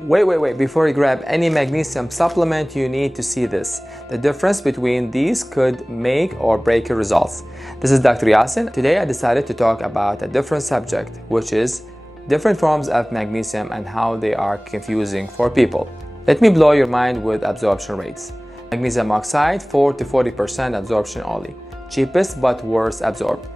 Wait, wait, wait, before you grab any magnesium supplement, you need to see this. The difference between these could make or break your results. This is Dr. Yasin. Today I decided to talk about a different subject, which is different forms of magnesium and how they are confusing for people. Let me blow your mind with absorption rates. Magnesium oxide, 4 to 40% absorption only. Cheapest but worst absorbed.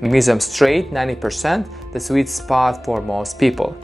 Magnesium citrate, 90%, the sweet spot for most people.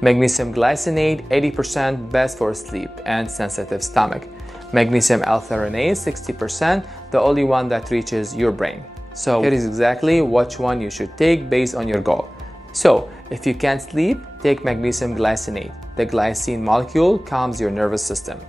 Magnesium glycinate 80% best for sleep and sensitive stomach. Magnesium L-threonate 60%, the only one that reaches your brain. So here is exactly which one you should take based on your goal. So if you can't sleep, take magnesium glycinate. The glycine molecule calms your nervous system.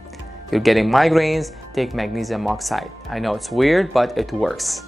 You're getting migraines, take magnesium oxide. I know it's weird, but it works.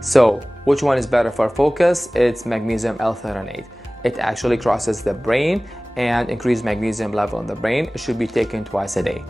So which one is better for focus? It's magnesium L-threonate. It actually crosses the brain and increase magnesium level in the brain. It should be taken twice a day.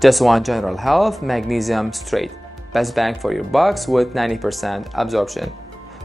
Just one general health, magnesium citrate. Best bang for your bucks with 90% absorption.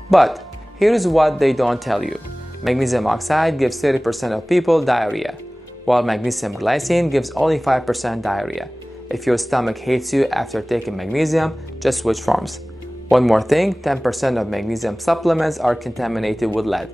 But here's what they don't tell you. Magnesium oxide gives 30% of people diarrhea, while magnesium glycine gives only 5% diarrhea. If your stomach hates you after taking magnesium, just switch forms. One more thing, 10% of magnesium supplements are contaminated with lead.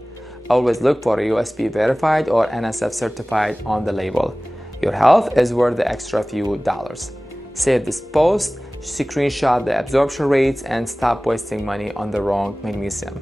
Always look for USP verified or NSF certified on the label. Your health is worth the extra few dollars. Save this post, screenshot the absorption rates, and stop wasting money on the wrong magnesium.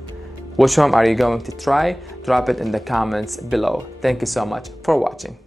Which one are you going to try? Drop it in the comments below. Thank you so much for watching.